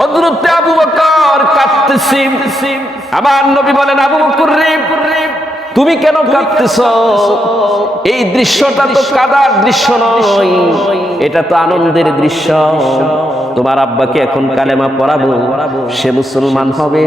হযরত আবু বকর কাঁদতেছি। আমার নবী বলেন আবু বকর রে তুমি কেন কাঁদতেছ? এই দৃশ্যটা তো কাদার দৃশ্য নয়। এটা তো আনন্দের দৃশ্য। তোমার আব্বাকে এখন কালেমা পড়াবো। সে মুসলমান হবে।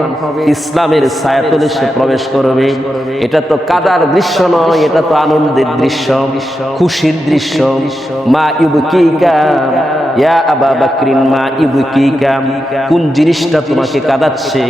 ইসলামের ছায়াতলে সে প্রবেশ করবে। এটা তো কাদার দৃশ্য নয় এটা তো আনন্দের দৃশ্য। খুশির দৃশ্য। মা ইবকিকা ইয়া আবা বাকরিন মা ইবকিকা। কোন জিনিসটা তোমাকে কাঁদাচ্ছে?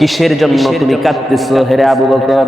কিসের জন্য তুমি কাঁদতেছো? হেরে আবু বকর।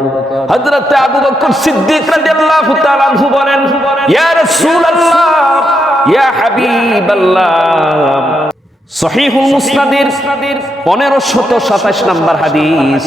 হযরত আবু বকর সিদ্দিক রাদিয়াল্লাহু তাআলা আনহু বলেন, ইয়া রাসূলুল্লাহ, ইয়া হাবিবাল্লাহ। সহিহুল মুসনাদের পনেরো শত সাতাশ নম্বর হাদিস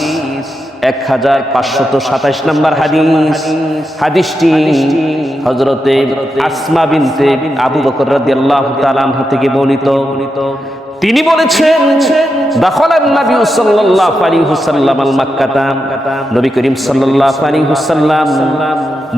এক হাজার পাঁচশত সাতাশ নম্বর হাদিস। হাদিসটি হজরতে আসমা বিনতে আবু বকর রাদিয়াল্লাহু তাআলা থেকে বর্ণিত। তিনি বলেছেন, দাখলান নবী সাল্লাল্লাহু আলাইহি ওয়াসাল্লাম আল নবী করিম সাল্লাল্লাহু আলাইহি ওয়াসাল্লাম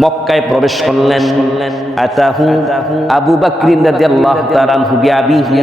মক্কায় প্রবেশ করলেন। আতাহু আবু বকর রাদিয়াল্লাহু তাআলা আনহু বিআবিহি।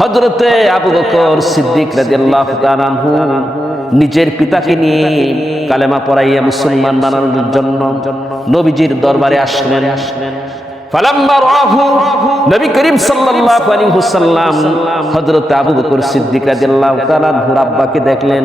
হযরতে আবু বকর সিদ্দিক রাদিয়াল্লাহু তাআলা আনহু নিজের পিতাকে নিয়ে কালেমা পড়াইয়া মুসলমান বানানোর জন্য নবীজির দরবারে আসলেন। রাহু নবী করিম সাল্লাল্লাহু আলাইহি ওয়াসাল্লাম হযরত আবু বকর সিদ্দিক রাদিয়াল্লাহু তাআলা আনহুর আব্বাকে দেখলেন।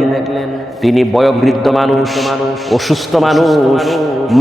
তিনি বয়োবৃদ্ধ মানুষ অসুস্থ মানুষ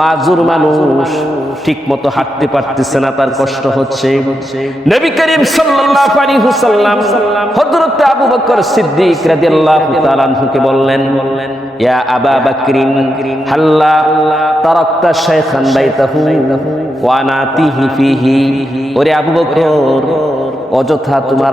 মাজুর মানুষ ঠিকমতো হাঁটতে পারতেছে না তার কষ্ট হচ্ছে। নবী করিম সাল্লাল্লাহু আলাইহি ওয়াসাল্লাম হযরত আবু বকর সিদ্দিক রাদিয়াল্লাহু তাআলা আনহুকে বললেন ইয়া আবা বকরিন হাল্লা তারাকতা শাইখান বাইতাহু ওয়া নাতিহি ফিহি। ওরে আবু বকর, অযথা তোমার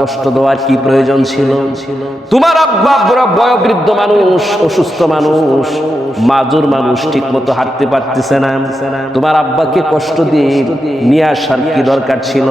কষ্ট দেওয়ার কি প্রয়োজন ছিল? তোমার আব্বা বয়োবৃদ্ধ মানুষ, অসুস্থ মানুষ, মাজুর মানুষ ঠিক মতো হাঁটতে পারতেছে না। তোমার আব্বাকে কষ্ট দিয়ে নিয়ে আসার কি দরকার ছিল?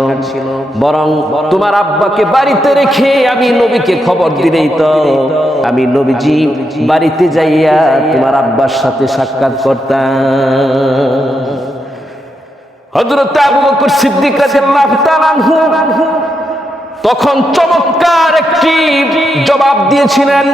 বরং তোমার আব্বাকে বাড়িতে রেখে আমি নবীকে খবর দিলেই তো। আমি নবীজি বাড়িতে যাইয়া তোমার আব্বার সাথে সাক্ষাৎ করতাম। হযরত আবু বকর সিদ্দিক তখন চমৎকার একটি জবাব দিয়েছিলেন।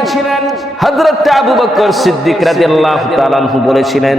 হযরত আবু বকর সিদ্দিক রাদিয়াল্লাহু তাআলা বলেছিলেন,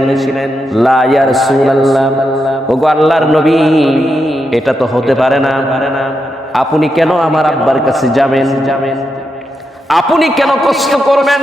লা ইয়া রাসূলুল্লাহ, ওগো আল্লাহর নবী, এটা তো হতে পারে না। আপনি কেন আমার আব্বার কাছে যাবেন? আপনি কেন কষ্ট করবেন?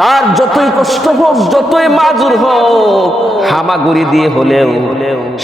তার যতই কষ্ট হোক, যতই মাজুর হোক, হামাগুড়ি দিয়ে হলেও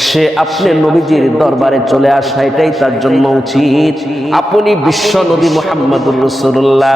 সে আপনি নবীজির দরবারে চলে আসা এটাই তার জন্য উচিত। আপনি বিশ্ব নবী মোহাম্মদুর রসুল্লাহ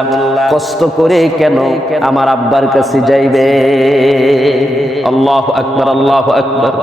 কষ্ট করে কেন আমার আব্বার কাছে যাইবে? আল্লাহ আকবর আল্লাহ আকবর।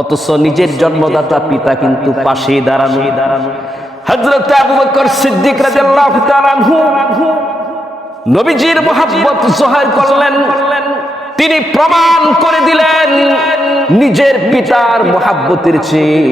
অথচ নিজের জন্মদাতা পিতা কিন্তু পাশেই দাঁড়ানো। হজরত আবু বকর সিদ্দিক রাদিয়াল্লাহু তাআলা আনহু নবীজির মোহাব্বত জোহার করলেন। তিনি প্রমাণ করে দিলেন, নিজের পিতার মোহাব্বতের চেয়ে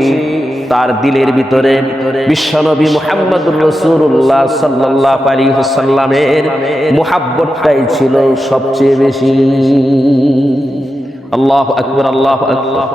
তার দিলের ভিতরে বিশ্বনবী মোহাম্মদুর রসুল্লাহ সাল্লাহ আলী হুসাল্লামের মোহাব্বতটাই ছিল সবচেয়ে বেশি। আল্লাহ আকবর, আল্লাহ আল্লাহ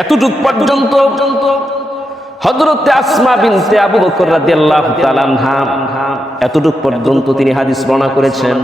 এতটুক পর্যন্ত হযরতে আসমা বিনতে আবু বকর রাদিয়াল্লাহু তাআলা আনহা। এতটুক পর্যন্ত তিনি হাদিস বর্ণনা করেছেন।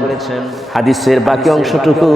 হাদিসের বাকি অংশটুকু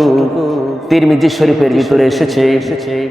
তিরমিজি শরীফের ভিতরে এসেছে।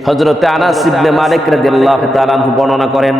হযরতে আনাস ইবনে মালিক রাদিয়াল্লাহু তাআলা আনহু বর্ণনা করেন।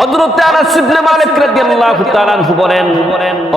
হযরতে আনাস ইবনে মালিক রাদিয়াল্লাহু তাআলা আনহু বলেন,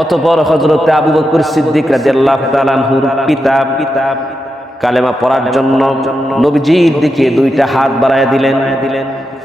অতঃপর হযরতে আবু বকর সিদ্দিক রাদিয়াল্লাহু তাআলা আনহুর পিতা কালেমা পড়ার জন্য নবীজির দিকে দুইটা হাত বাড়ায় দিলেন।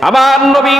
আবার নবী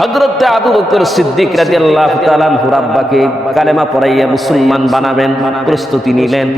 হযরত আবু বকর সিদ্দিক রাদিয়াল্লাহু তাআলা আনহুর আব্বাকে কালেমা পড়াইয়া মুসলমান বানাবেন প্রস্তুতি নিলেন।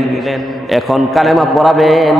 এখন কালেমা পড়াবেন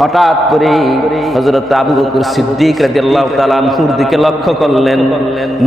হঠাৎ করে হযরত আবু বকর সিদ্দিক রাদিয়াল্লাহু তাআলা আনহুর দিকে লক্ষ্য করলেন।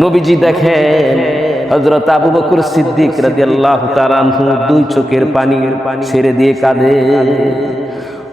নবীজি দেখেন হযরত আবু বকর সিদ্দিক রাদিয়াল্লাহু তাআলা দুই চোখের পানি ছেড়ে দিয়ে কাঁদে।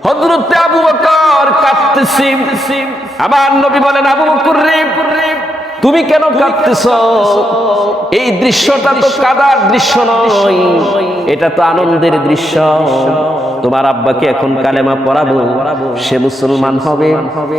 হযরত আবু বকর কাঁদতেছি। আমার নবী বলেন আবু বকর রে তুমি কেন কাঁদতেছ? এই দৃশ্যটা তো কাদার দৃশ্য নয়। এটা তো আনন্দের দৃশ্য। তোমার আব্বাকে এখন কালেমা পড়াবো। সে মুসলমান হবে।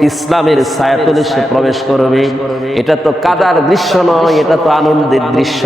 ইসলামের ছায়াতলে সে প্রবেশ করবে। এটা তো কাদার দৃশ্য নয় এটা তো আনন্দের দৃশ্য।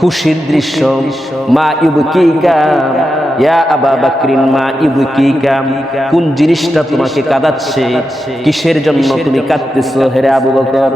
খুশির দৃশ্য। মা ইবকিকা ইয়া আবা বাকরিন মা ইবকিকা, কোন জিনিসটা তোমাকে কাঁদাচ্ছে? কিসের জন্য তুমি কাঁদতেছো? হেরে আবু বকর।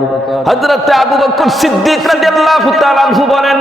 হযরত আবু বকর সিদ্দিক রাদিয়াল্লাহু তাআলা বলেন,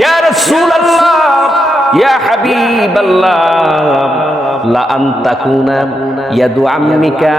ইয়া রাসূলুল্লাহ, ইয়া হাবিবাল্লাহ, লা আন তাকুনা ইয়াদু আম্মিকা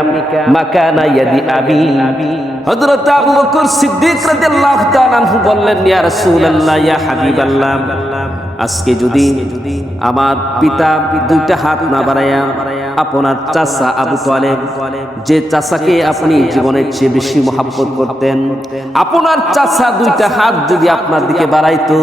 মাকানা ইয়াদি আবি। হযরত আবু বকর সিদ্দিক রাদিয়াল্লাহু তাআলা বললেন, ইয়া রাসূলুল্লাহ, ইয়া হাবিবাল্লাহ আজকে যদি আমার পিতা দুইটা হাত না বাড়ায়া আপনার চাচা আবু তালেব যে চাচাকে আপনি জীবনের চেয়ে বেশি মহাব্বত করতেন আপনার চাচা দুইটা হাত যদি আপনার দিকে বাড়াইতো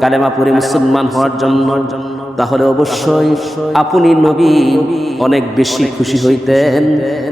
কালেমা পরে মুসলমান হওয়ার জন্য তাহলে অবশ্যই আপনি নবী অনেক বেশি খুশি হইতেন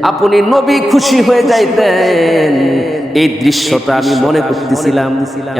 আপনি নবী খুশি হয়ে যাইতেন। এই দৃশ্যটা আমি মনে করতেছিলাম।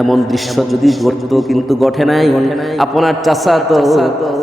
এমন দৃশ্য যদি ঘটত কিন্তু ঘটে নাই। আপনার চাচা তো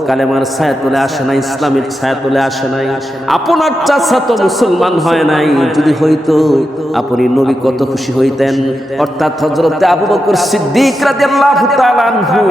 কালেমার ছায়া তোলে আসে নাই, ইসলামের ছায়া তোলে আসে নাই। আপনার চাচা তো মুসলমান হয় নাই। যদি হইতো, আপনি নবী কত খুশি হইতেন। অর্থাৎ হজরতে আবু বকর সিদ্দিক রাদিয়াল্লাহু তাআলা আনহু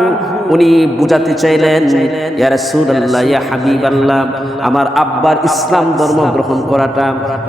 উনি বুঝাতে চাইলেন হাবিবাল্লাহ, আমার আব্বার ইসলাম ধর্ম গ্রহণ করাটা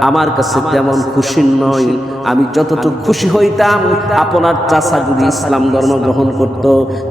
আমার কাছে তেমন খুশি নয়। আমি যতটুকু খুশি হইতাম, আপনার চাচা যদি ইসলাম ধর্ম গ্রহণ করত,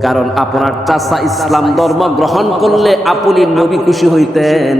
কারণ আপনার চাচা ইসলাম ধর্ম গ্রহণ করলে আপনি নবী খুশি হইতেন,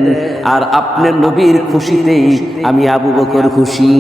আর আপনার নবীর খুশিতেই আমি আবু বকর খুশি।